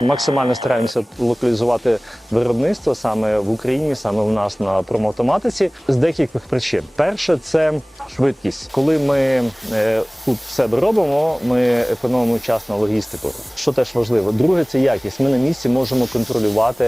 Максимально стараємося локалізувати виробництво саме в Україні, саме у нас на промавтоматиці з декількох причин. Перше це швидкість. Коли ми е, тут все робимо, ми економимо час на логістику, що теж важливо. Друге, це якість. Ми на місці можемо контролювати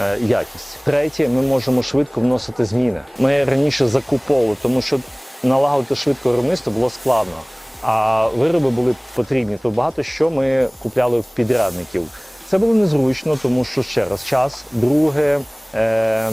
е, якість. Третє, ми можемо швидко вносити зміни. Ми раніше закуповували, тому що налагодити швидко виробництво було складно. А вироби були потрібні. То багато що ми купляли в підрядників. Це було незручно, тому що ще раз час. Друге, е,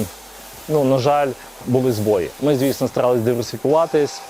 ну на жаль, були збої. Ми, звісно, старалися диверсифікуватись,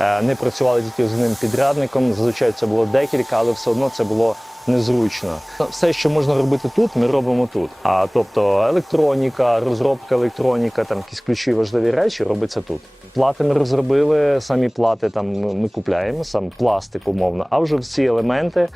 е, не працювали тільки з одним підрядником. Зазвичай це було декілька, але все одно це було незручно. Все, що можна робити тут, ми робимо тут. А тобто електроніка, розробка електроніка, там якісь ключові важливі речі робиться тут. Плати ми розробили, самі плати там ми купляємо, сам пластик умовно, а вже всі елементи е,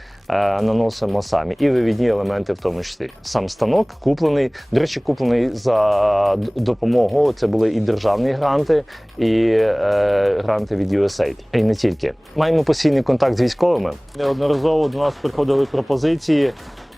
наносимо самі. І вивідні елементи в тому числі. Сам станок куплений. До речі, куплений за д- допомогою. Це були і державні гранти, і е, гранти від USAID. І не тільки. Маємо постійний контакт з військовими. Неодноразово до нас приходили пропозиції.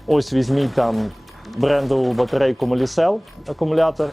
Ось візьміть там брендову батарейку Molicel акумулятор.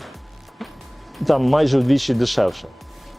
Там майже вдвічі дешевше.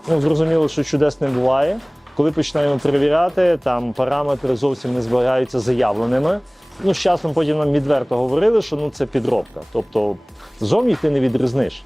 Ну, зрозуміло, що чудес не буває. Коли починаємо перевіряти, там параметри зовсім не збираються заявленими. Ну, з часом потім нам відверто говорили, що ну це підробка. Тобто зовні ти не відрізниш.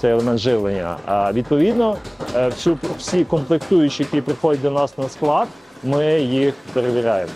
Це елемент живлення. А відповідно, е, всю, всі комплектуючі, які приходять до нас на склад, ми їх перевіряємо.